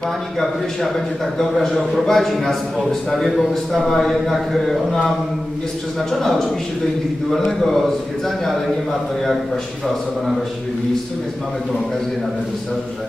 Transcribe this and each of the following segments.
Pani Gabrysia będzie tak dobra, że oprowadzi nas po wystawie, bo wystawa jednak e, ona jest przeznaczona oczywiście do indywidualnego zwiedzania, ale nie ma to jak właściwa osoba na właściwym miejscu, więc mamy tą okazję na wystawie, że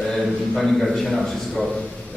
e, Pani Gabrysia nam wszystko,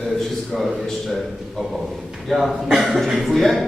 e, wszystko jeszcze opowie. Ja dziękuję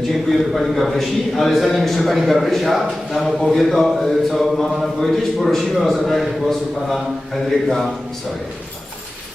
i dziękujemy Pani Gabrysi, ale zanim jeszcze Pani Gabrysia nam opowie to, co mama nam powiedzieć, prosimy o zabranie głosu Pana Henryka Soja.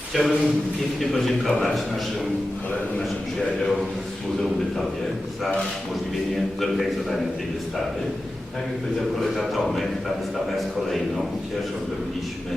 Chciałbym pięknie podziękować naszym kolegom, naszym przyjaciołom z Muzeum Bytowie za umożliwienie zorganizowania tej wystawy. Tak jak powiedział kolega Tomek, ta wystawa jest kolejną. Pierwszą zrobiliśmy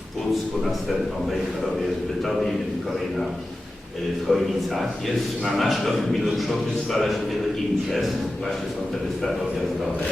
w Pucku, następną w Wejherowie w Bytowie i kolejna y, w Chojnicach. Jest na naszym jubileuszu składa się wiele imprez, właśnie są te wystawy objazdowe,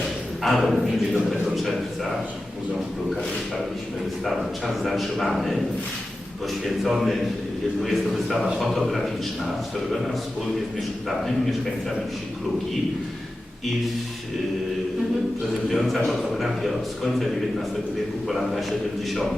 ale w dniu 9 czerwca w Muzeum Kruka wystawiliśmy wystawę Czas Zatrzymany, poświęcony, jest to wystawa fotograficzna, zrobiona wspólnie z mieszkanymi mieszkańcami wsi Kluki i yy, prezentująca fotografię z końca XIX wieku po lata 70.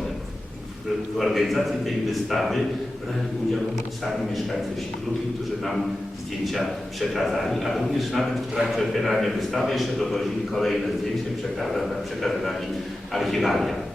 W, w organizacji tej wystawy brali udział sami mieszkańcy wsi Kluki, którzy nam zdjęcia przekazali, a również nawet w trakcie otwierania wystawy jeszcze dowozili kolejne zdjęcia przekazali, przekazywali archiwalia.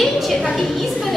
Zdjęcie takiej izby,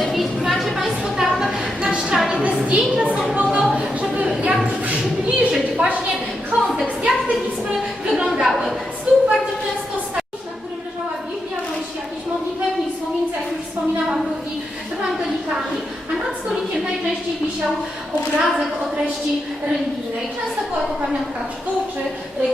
macie Państwo tam na ścianie, te zdjęcia są po to, żeby jakby przybliżyć właśnie kontekst, jak te izby wyglądały. Stół bardzo często stał, na którym leżała Biblia, bądź jakieś modlitewni, słownice, jak już wspominałam, byli ewangelikami, a nad stolikiem najczęściej wisiał obrazek o treści religijnej, często była to pamiątka szkół czy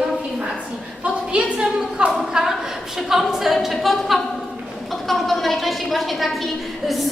konfirmacji. Pod piecem konka, przy konce czy pod kon- pod konką najczęściej właśnie taki z,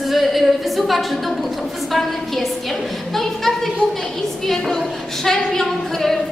wysuwacz do butów zwany pieskiem. No i w każdej głównej izbie był szerbiąg,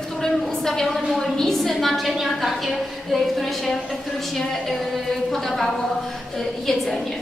w którym ustawione były misy, naczynia takie, y, które się, w których się y, podawało y, jedzenie.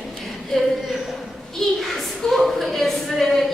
I z, z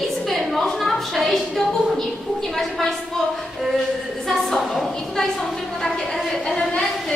izby można przejść do kuchni. Kuchnię macie Państwo y, za sobą i tutaj są tylko takie ele- elementy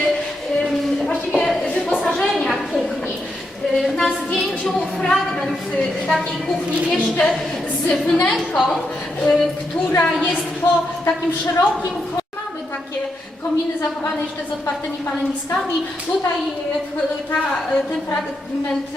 ym, właściwie wyposażenia kuchni. Y, Na zdjęciu fragment y, takiej kuchni jeszcze z wnęką, y, która jest po takim szerokim Mamy takie kominy zachowane jeszcze z otwartymi paleniskami. Tutaj y, ta, ten fragment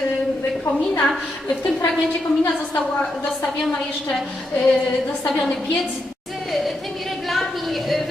komina, w tym fragmencie komina została dostawiona jeszcze dostawiony piec.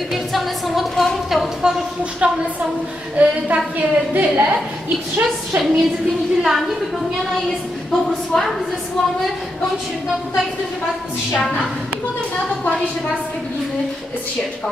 Wywiercone są otwory, w te otwory wpuszczone są y, takie dyle i przestrzeń między tymi dylami wypełniana jest powrósłami ze słomy, bądź no tutaj w tym wypadku z siana i potem na to kładzie się warstwę gliny z sieczką.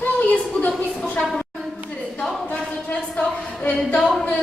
To jest budownictwo szarpnięte domu, bardzo często y, domy,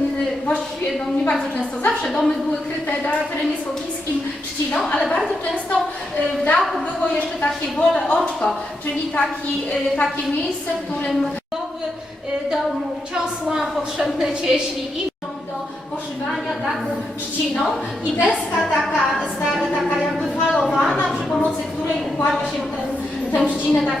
y, właściwie no nie bardzo często, zawsze domy były kryte na terenie słowińskim trzciną, ale bardzo często y, w dachu było jeszcze takie wole oczko, czyli taki, y, takie miejsce, w którym budowy y, domu ciosła, potrzebne cieśli i do poszywania dachu trzciną i deska taka, stara, taka jakby falowana, przy pomocy której układa się ten, tę trzcinę tak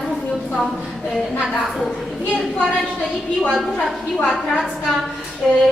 równiutko y, na dachu. Wiertła ręczne i piła, duża piła tracka,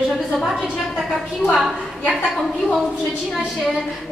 y, żeby zobaczyć jak taka piła, jak taką piłą przecina się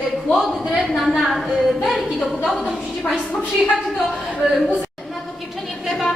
y, kłody drewna na y, belki do budowy, to musicie Państwo przyjechać do y, muzeum na to pieczenie chleba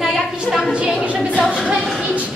na jakiś tam dzień, żeby zaoszczędzić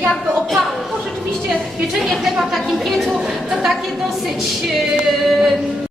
jakby opału, bo rzeczywiście pieczenie chleba w takim piecu to takie dosyć y,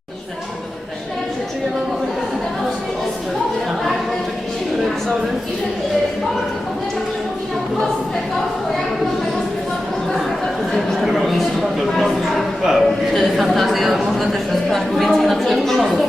Czy Wtedy fantazja można też rozprawić więcej na przykład kolorów.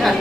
Tak.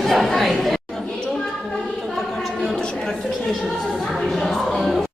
Na początku to ta kończyna też praktycznie żyje.